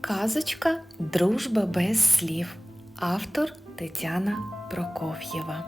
Казочка Дружба без слів. Автор Тетяна Прокоф'єва.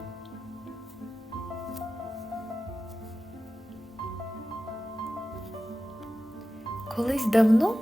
Колись давно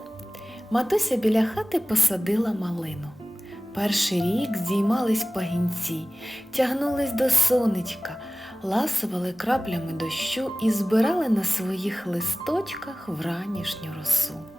матуся біля хати посадила малину. Перший рік здіймались пагінці, тягнулись до сонечка, ласували краплями дощу і збирали на своїх листочках вранішню росу.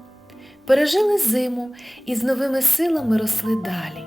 Пережили зиму і з новими силами росли далі.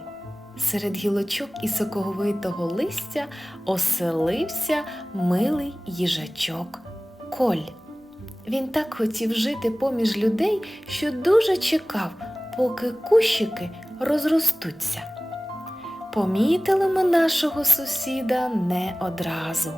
Серед гілочок і соковитого листя оселився милий їжачок Коль. Він так хотів жити поміж людей, що дуже чекав, поки кущики розростуться. Помітили ми нашого сусіда не одразу.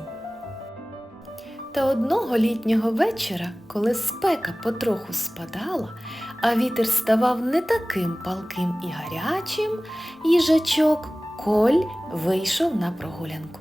Та одного літнього вечора, коли спека потроху спадала, а вітер ставав не таким палким і гарячим, їжачок Коль вийшов на прогулянку.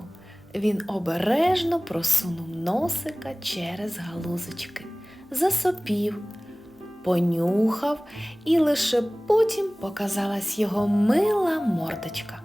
Він обережно просунув носика через галузочки, засопів, понюхав, і лише потім показалась його мила мордочка.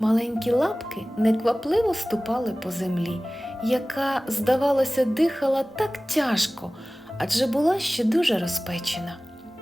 Маленькі лапки неквапливо ступали по землі, яка, здавалося, дихала так тяжко, адже була ще дуже розпечена,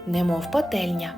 немов пательня.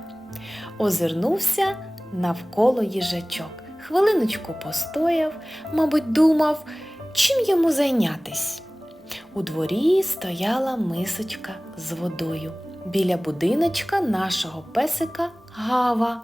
Озирнувся навколо їжачок. Хвилиночку постояв, мабуть, думав, чим йому зайнятись. У дворі стояла мисочка з водою. Біля будиночка нашого песика Гава.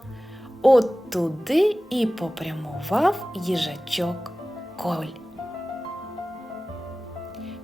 От туди і попрямував їжачок Коль.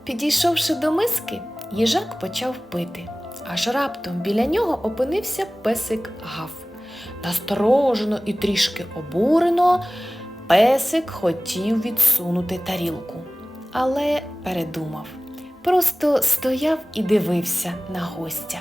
Підійшовши до миски, їжак почав пити, аж раптом біля нього опинився песик Гав. Насторожено і трішки обурено, песик хотів відсунути тарілку, але передумав. Просто стояв і дивився на гостя.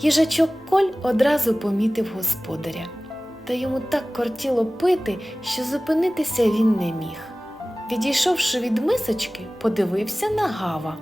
Їжачок Коль одразу помітив господаря, та йому так кортіло пити, що зупинитися він не міг. Відійшовши від мисочки, подивився на гава.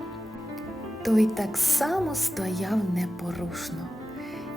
Той так само стояв непорушно.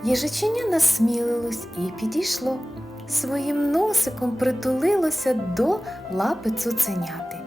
Їжаченя насмілилось і підійшло. Своїм носиком притулилося до лапи цуценяти,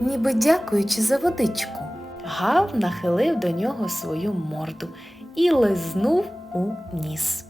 ніби дякуючи за водичку. Гав нахилив до нього свою морду і лизнув у ніс.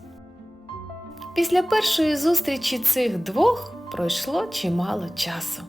Після першої зустрічі цих двох пройшло чимало часу,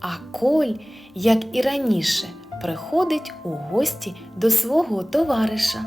а Коль, як і раніше, приходить у гості до свого товариша,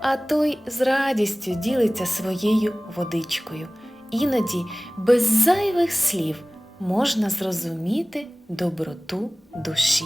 а той з радістю ділиться своєю водичкою. Іноді без зайвих слів можна зрозуміти доброту душі.